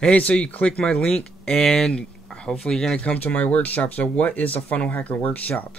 Hey, so you click my link and hopefully you're going to come to my workshop. So, what is a funnel hacker workshop?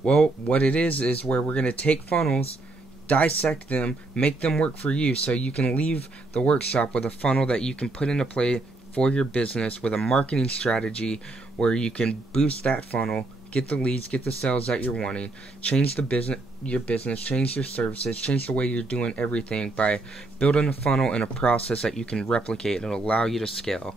Well, what it is is where we're going to take funnels, dissect them, make them work for you so you can leave the workshop with a funnel that you can put into play for your business with a marketing strategy where you can boost that funnel get the leads, get the sales that you're wanting, change the business, your business, change your services, change the way you're doing everything by building a funnel and a process that you can replicate and allow you to scale.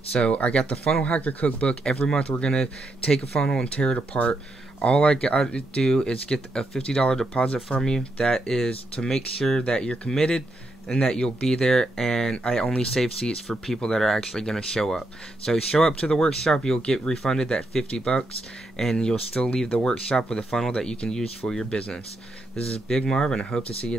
So I got the Funnel Hacker Cookbook. Every month we're gonna take a funnel and tear it apart. All I got to do is get a $50 deposit from you. That is to make sure that you're committed and that you'll be there and I only save seats for people that are actually going to show up. So show up to the workshop, you'll get refunded that 50 bucks and you'll still leave the workshop with a funnel that you can use for your business. This is Big Marv and I hope to see you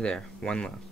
there. One love.